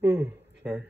Sorry.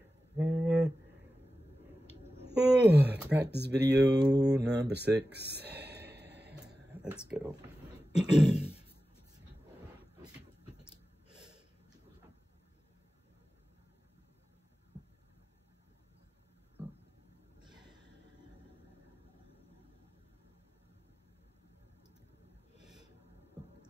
Oh, practice video number six. Let's go.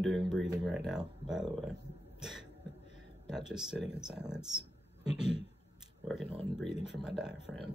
I'm doing breathing right now, by the way. Not just sitting in silence. Working on breathing from my diaphragm.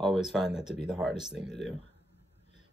always find that to be the hardest thing to do.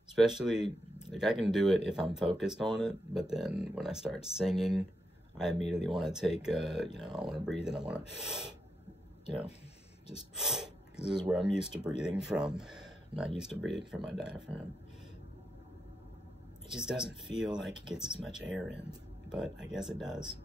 Especially, like, I can do it if I'm focused on it, but then when I start singing, I immediately want to take, uh, you know, I want to breathe and I want to, you know, just, because this is where I'm used to breathing from. I'm not used to breathing from my diaphragm just doesn't feel like it gets as much air in, but I guess it does.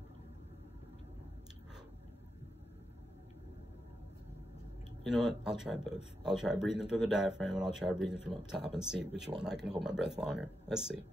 You know what? I'll try both. I'll try breathing from the diaphragm and I'll try breathing from up top and see which one I can hold my breath longer. Let's see.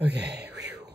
Okay, whew.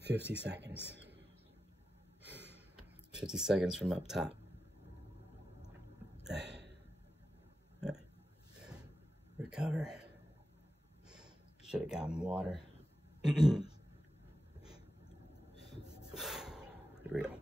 50 seconds. 50 seconds from up top. Right. Recover. Should have gotten water. Here we go.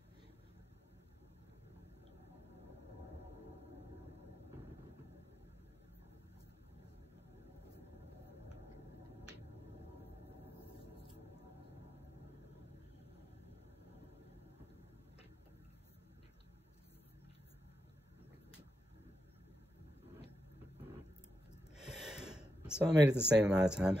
So I made it the same amount of time.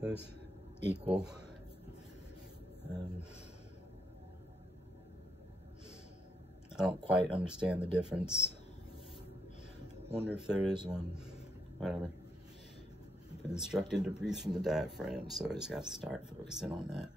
So it's equal. Um, I don't quite understand the difference. Wonder if there is one. Whatever. I've been instructed to breathe from the diaphragm, so I just got to start focusing on that.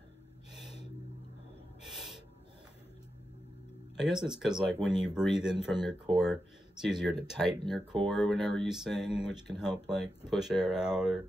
I guess it's because like when you breathe in from your core, it's easier to tighten your core whenever you sing, which can help like push air out or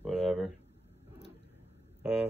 whatever. Uh,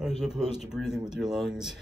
as opposed to breathing with your lungs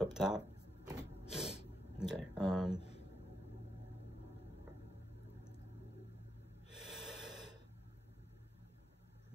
up top. Okay. Um.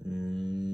Mm.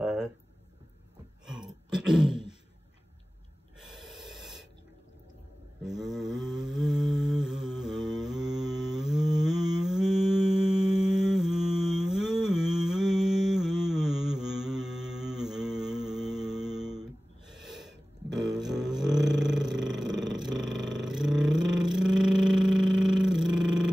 Alright.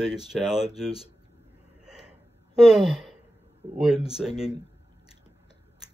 Biggest challenges when singing.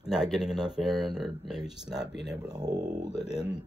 Not getting enough air in, or maybe just not being able to hold it in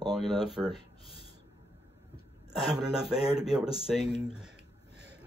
long enough, or having enough air to be able to sing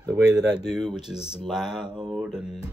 the way that I do, which is loud and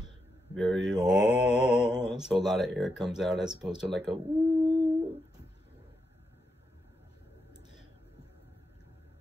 very oh, so a lot of air comes out as opposed to like a woo.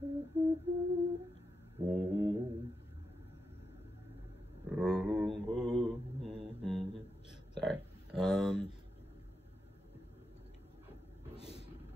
Ooh. Sorry. Um,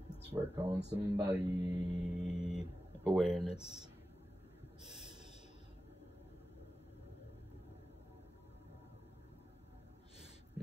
let's work on some body awareness.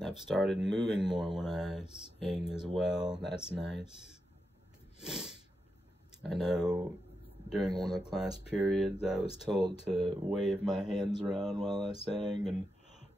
I've started moving more when I sing as well. That's nice. I know during one of the class periods I was told to wave my hands around while I sang and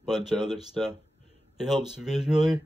a bunch of other stuff. It helps visually.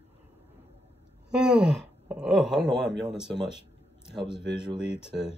Oh, I don't know why I'm yawning so much. It helps visually to,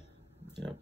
you know,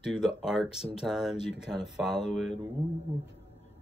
do the arc sometimes. You can kind of follow it. Ooh.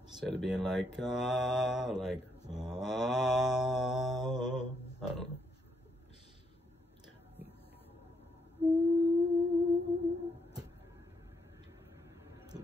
Instead of being like, ah, like, ah. I don't know.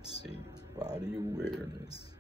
Let's see, body awareness.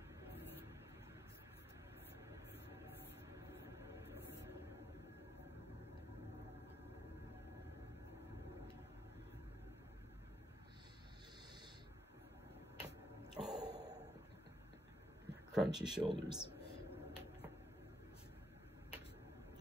Oh, crunchy shoulders.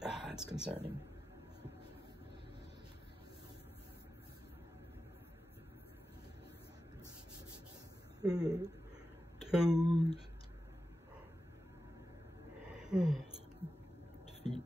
Ah, that's concerning. Toes, hmm. feet.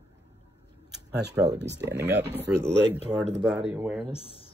I should probably be standing up for the leg part of the body awareness.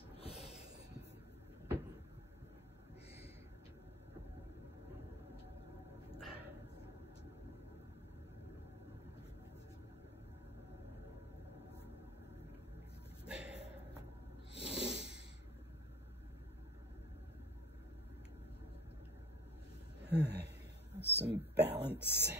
Some balance,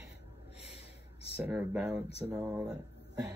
center of balance and all that.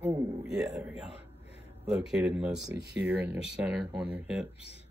Oh, yeah, there we go. Located mostly here in your center on your hips.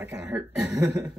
That kind of hurt.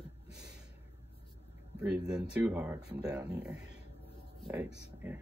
Breathed in too hard from down here. Yikes. Here.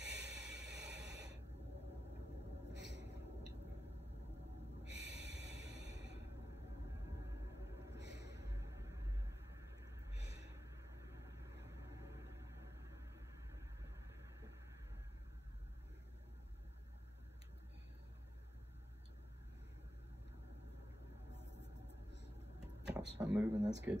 It's not moving. That's good.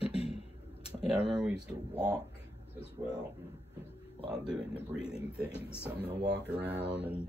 yeah, I remember we used to walk as well while doing the breathing thing. So I'm gonna walk around and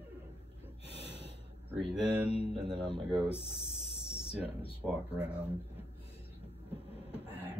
breathe in, and then I'm gonna go, you know, just walk around.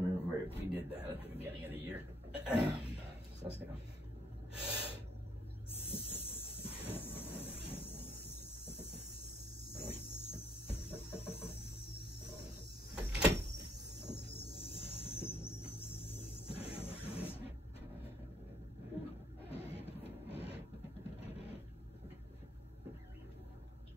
Remember we did that at the beginning of the year. so let's go.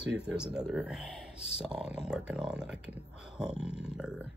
See if there's another song I'm working on that I can hum or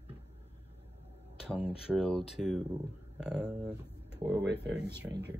tongue trill to. Uh, poor wayfaring stranger.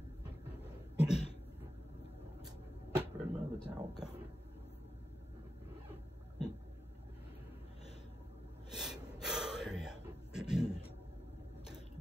Where'd my other towel go? Hmm.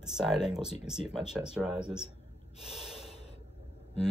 The side angle so you can see if my chest rises. That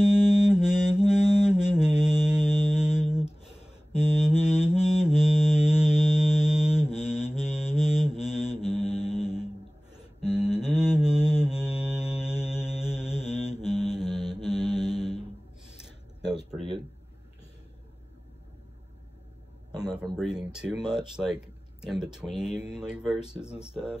too much, like in between like verses and stuff.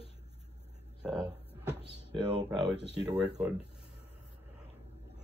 So still probably just need to work on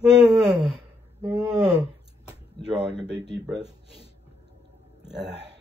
drawing a big deep breath.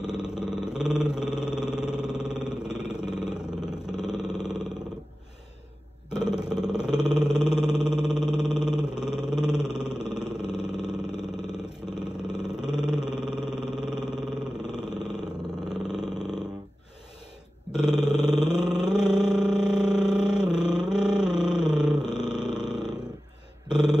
Yeah.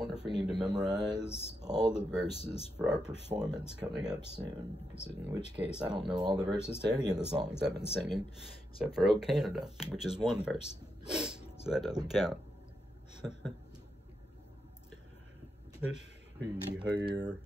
wonder if we need to memorize all the verses for our performance coming up soon. Because in which case, I don't know all the verses to any of the songs I've been singing, except for "Oh Canada," which is one verse, so that doesn't count. Let's see here.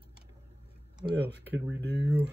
What else can we do?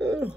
Oh.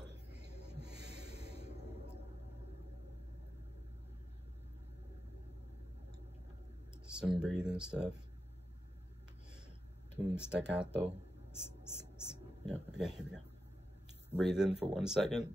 some breathing stuff. Doing staccato. Yeah, okay, here we go. Breathe in for one second.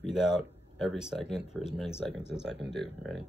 Breathe out every second for as many seconds as I can do. Ready?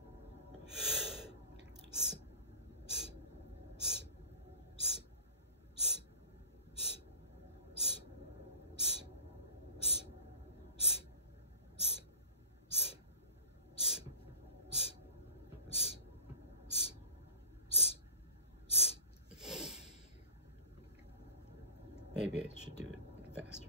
Should do it faster.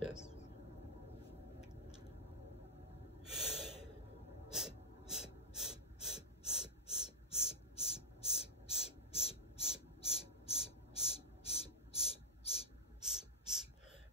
Yes.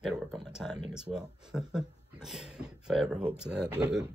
Gotta work on my timing as well. if I ever hope to have a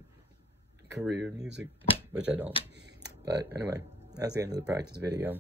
career in music, which I don't. But anyway, that's the end of the practice video.